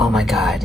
Oh my God.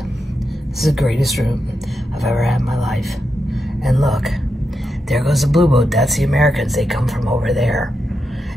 This is the greatest room I've ever had in my life. And look, there goes the blue boat. That's the Americans. They come from over there.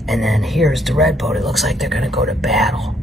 And then here's the red boat. It looks like they're going to go to battle.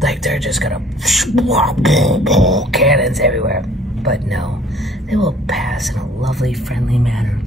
Like they're just going to cannons everywhere. But no, they will pass in a lovely, friendly manner.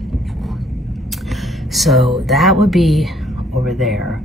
So that would be over there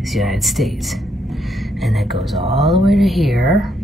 is the United States. And that goes all the way to here.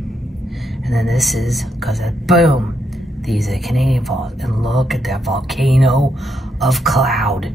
And then this is, because boom, these are Canadian Falls. And look at that volcano of cloud.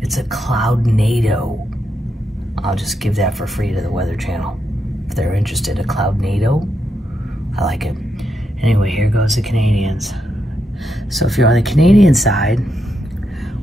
It's a cloudnado. I'll just give that for free to the Weather Channel. If they're interested, a cloudnado. I like it. Anyway, here goes the Canadians. So if you're on the Canadian side,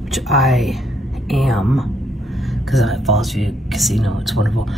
which I am, because I'm at Fallsview Casino, it's wonderful,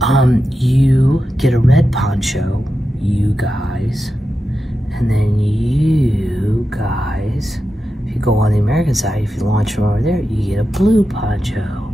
um, you get a red poncho, you guys, and then you guys, if you go on the American side, if you launch from over there, you get a blue poncho.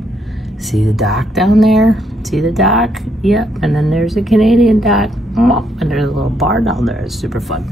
See the dock down there? See the dock? Yep. And then there's a Canadian dock. And there's a little bar down there. It's super fun.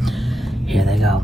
Here they go.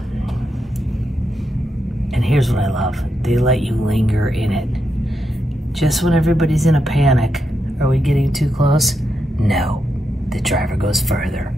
And here's what I love. They let you linger in it. Just when everybody's in a panic. Are we getting too close? No. The driver goes further.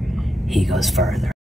He goes further.